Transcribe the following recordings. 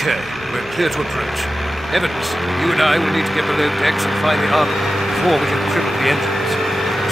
Okay, we're clear to approach. Evans, you and I will need to get below decks and find the Ark before we can cripple the engines.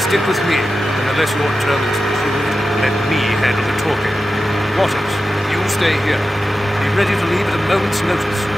Stick with me, and unless your Germans improve, let me handle the talking. Waters, you stay here. Be ready to leave at a moment's notice.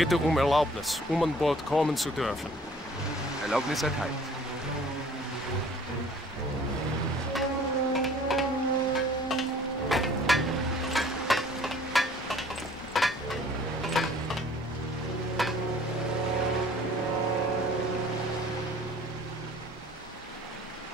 Bitte um Erlaubnis, um an Bord kommen zu dürfen. Erlaubnis erteilt.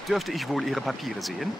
Dürfte ich wohl Ihre Papiere sehen?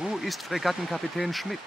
Wo ist Fregattenkapitän Schmidt?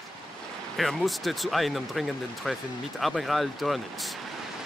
Er musste zu einem dringenden Treffen mit Admiral Dönitz.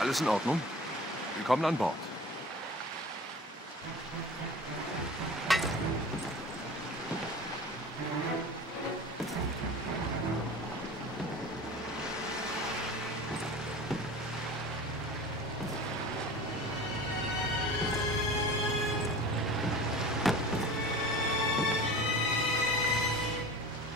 Alles in Ordnung. Willkommen an Bord.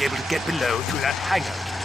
Be able to get below through that hangar.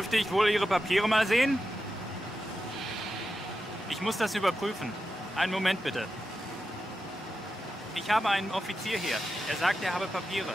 Dürfte ich wohl Ihre Papiere mal sehen? Ich muss das überprüfen. Einen Moment bitte. Ich habe einen Offizier hier. Er sagt, er habe Papiere.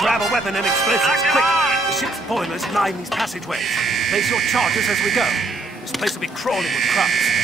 Grab a weapon and explosives, quick! The ship's boilers line these passageways. Place your charges as we go. This place will be crawling with Krupps.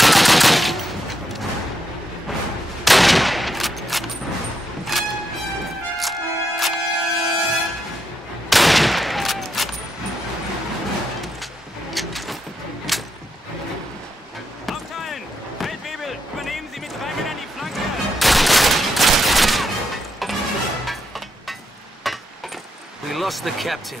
Lost the captain.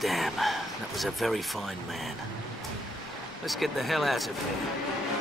Damn, that was a very fine man. Let's get the hell out of here.